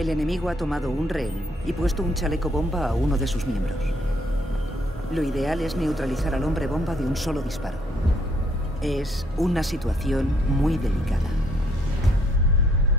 El enemigo ha tomado un rehén y puesto un chaleco bomba a uno de sus miembros. Lo ideal es neutralizar al hombre bomba de un solo disparo. Es una situación muy delicada.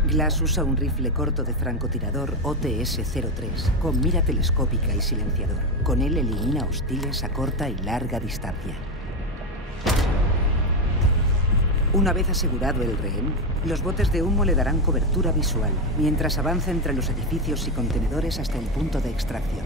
Glass usa un rifle corto de francotirador OTS-03 con mira telescópica y silenciador. Con él elimina hostiles a corta y larga distancia. Una vez asegurado el rehén, los botes de humo le darán cobertura visual mientras avanza entre los edificios y contenedores hasta el punto de extracción.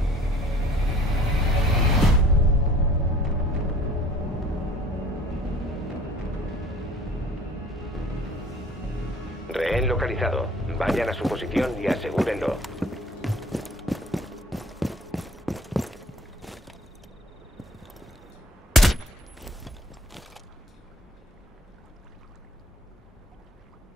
Rehén localizado. Vayan a su posición y asegúrenlo.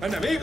¡Enemigo!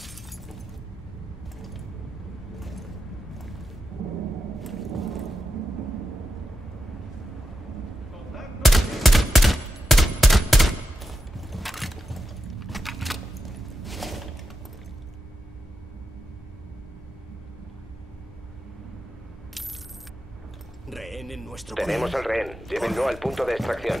Rehén en nuestro Tenemos al rehén. Llévenlo al punto de extracción.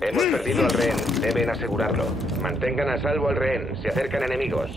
Hemos perdido al rehén. Deben asegurarlo. Mantengan a salvo al rehén. Se acercan enemigos.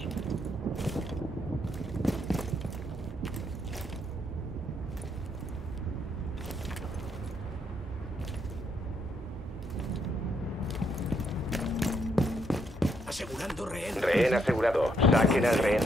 Asegurando rehén. Rehén asegurado. Saquen al rehén.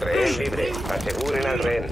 Rehén libre. Aseguren al rehén.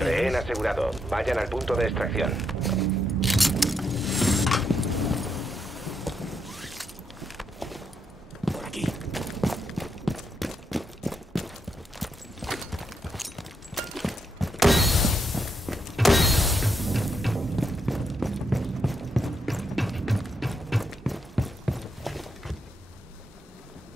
Rehén asegurado. Vayan al punto de extracción.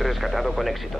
Rescatado con éxito.